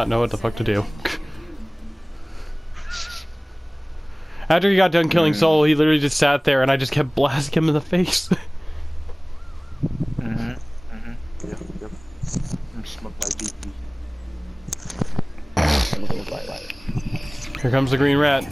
not know what the fuck to do. After he got done killing Soul, he literally just sat there and I just kept blasting him in the face. Mm-hmm. Mm-hmm. Yep, yep. I'm smoke my BB. Here comes the green rat.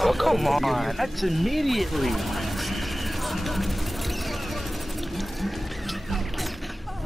Oh, come on. That's immediately.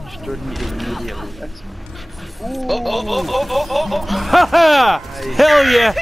Destroyed me immediately. That's. Oh, oh, oh, Haha! Hell yeah!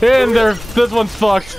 and there, this one's fucked.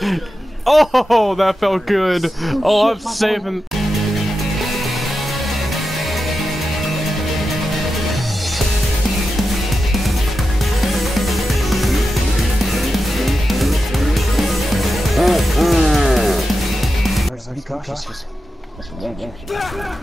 Oh, that felt good. Oh, I'm saving. Be cautious. Just, just yeah, yeah.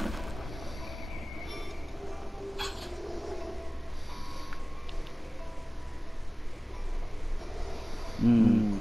Hmm.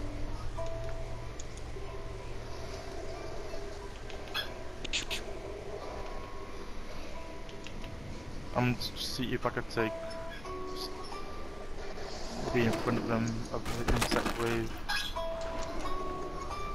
I'm gonna see if I could take. Be in front of them of the insect wave.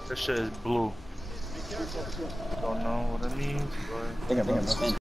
This shit is blue. Don't know what it means, but. I think I'm.